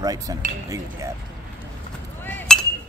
right center. Big gap.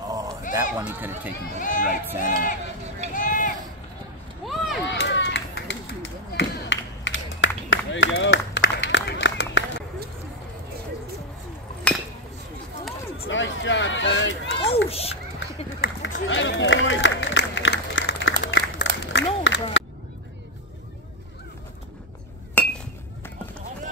Oh, that one he could have taken to right center. There you go. Nice job, Tay. Oh, sh-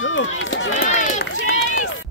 go. Nice, Chase!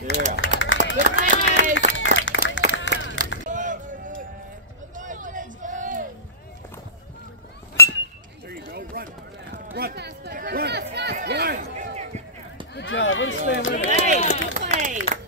Yeah. Good play, guys! There you go. Run. Run. Run. Run. Good job. To stay on Good play, good play.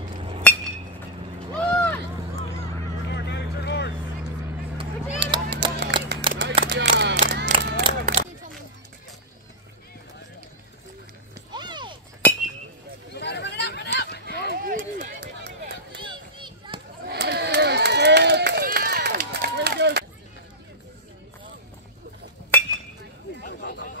Yes.